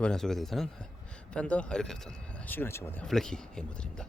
이번에 소개드리는 팬더 아이르크래프턴 시그니처 모델 블랙키 모델입니다.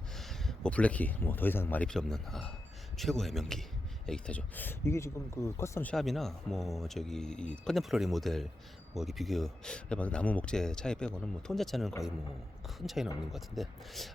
뭐 블랙키 뭐 더 이상 말이 필요 없는 아, 최고의 명기 기타죠. 이게 지금 그 커스텀 샵이나 뭐 저기 이 컨템포러리 모델 뭐 여기 비교해봐도 나무 목재 차이 빼고는 뭐 톤 자체는 거의 뭐 큰 차이는 없는 것 같은데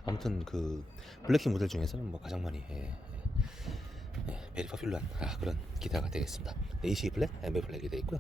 아무튼 그 블랙키 모델 중에서는 뭐 가장 많이 예, 예, 베리 퍼퓰러한 아, 그런 기타가 되겠습니다. AC 블랙, 엠베 블랙이 되어 있고요.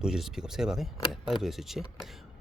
노이즈 스피커 세 방에 네, 5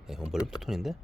스위치 예, 투톤인데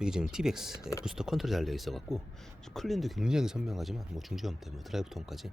여기 지금 TBX 예, 부스터 컨트롤 달려 있어갖고 클린도 굉장히 선명하지만 뭐 중저음 때뭐 드라이브 톤까지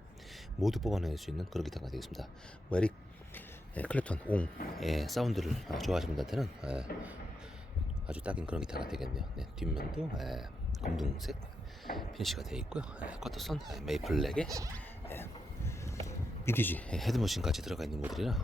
모두 뽑아낼 수 있는 그런 기타가 되겠습니다. 뭐 에릭 예, 클랩턴 옹 예, 사운드를 아, 좋아하시는 분들한테는 예, 아주 딱인 그런 기타가 되겠네요. 네, 뒷면도 예, 검둥색 피니시가 되어 있고요. 예, 커터선 예, 메이플렉에 예, 비디지 예, 헤드머신까지 들어가 있는 모델이라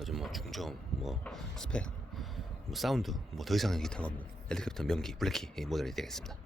아주 뭐 중저음 뭐 스펙 뭐 사운드 뭐 더 이상의 기타가 없는 엘리캡터 명기 블랙키 모델이 되겠습니다.